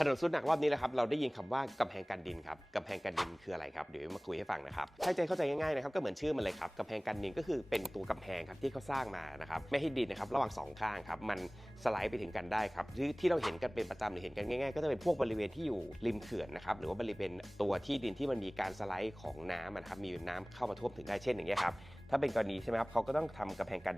ถนนสุดหนักรอบนี้นะครับเราได้ยินคำว่ากำแพงกันดินครับกำแพงกันดินคืออะไรครับเดี๋ยวมาคุยให้ฟังนะครับถ้ใจเข้าใจง่ายๆนะครับก็เหมือนชื่อมันเลยครับกำแพงกันดินก็คือเป็นตัวกำแพงครับที่เขาสร้างมานะครับไม่ให้ดินนะครับระหว่างสองข้างครับมันสไลด์ไปถึงกันได้ครับที่ที่เราเห็นกันเป็นประจำหรือเห็นกันง่ายๆ ก็จะเป็นพวกบริเวณที่อยู่ริมเขื่อนนะครับหรือว่าบริเวณตัวที่ดินที่มันมีการสไลด์ของน้ำนะครับมีน้ำเข้ามาท่วมถึงได้เช่นอย่างเงี้ยครับถ้าเป็นกรณีใช่ไหมครับเขาก็ต้องทำกำแพงกัน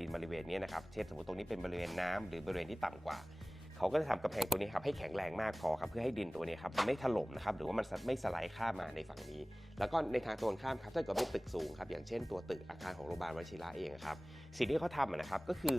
ดินบริเวณนี้นะครับเช่นสมมติตรงนี้เป็นบริเวณน้ำหรือบริเวณที่ต่ำกว่า เขาก็จะทำกำแพงตัวนี้ครับให้แข็งแรงมากพอครับเพื่อให้ดินตัวนี้ครับมันไม่ถล่มนะครับหรือว่ามันไม่สไลด์ข้ามมาในฝั่งนี้ แล้วก็ในทางตรงข้ามครับถ้าเกิดเป็นตึกสูงครับอย่างเช่นตัวตึกอาคารของโรงพยาบาลวชิระเองครับสิ่งที่เขาทำนะครับก็คือ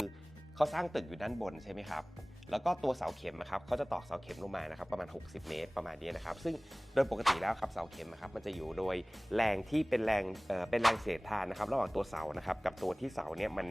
เขาสร้างตึกอยู่ด้านบนใช่ไหมครับแล้วก็ตัวเสาเข็มนะครับเขาจะตอกเสาเข็มลงมานะครับประมาณ 60 เมตรประมาณนี้นะครับ ซึ่งโดยปกติแล้วครับเสาเข็มนะครับมันจะอยู่โดยแรงที่เป็นแรงเเป็นแรงเสียดทานนะครับ ระหว่างตัวเสานะครับกับตัวที่เสาเนี่ยมัน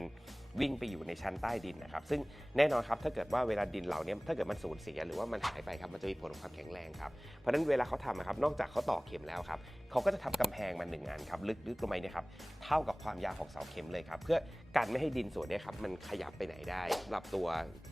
วิ่งไปอยู่ในชั้นใต้ดินนะครับ ซึ่งแน่นอนครับถ้าเกิดว่าเวลาดินเหล่านี้ถ้าเกิดมันสูญเสียหรือว่ามันหายไปครับมันจะมีผลของความแข็งแรงครับเพราะฉะนั้นเวลาเขาทำนะครับนอกจากเขาต่อเข็มแล้วครับเขาก็จะทำกำแพงมันหนึ่งอันครับลึกลึกลงไปเนี่ยครับเท่ากับความยาวของเสาเข็มเลยครับเพื่อกันไม่ให้ดินส่วนเนี้ครับมันขยับไปไหนได้สำหรับตัว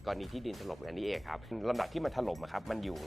กรณีที่ดินถล่มอันนี้เองครับลำดับที่มันถล่มครับมันอยู่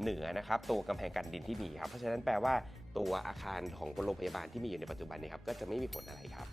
เหนือนะครับตัวกำแพงกันดินที่มีครับเพราะฉะนั้นแปลว่าตัวอาคารของโรงพยาบาลที่มีอยู่ในปัจจุบันเนี้ครับก็จะไม่มีผลอะไรครับ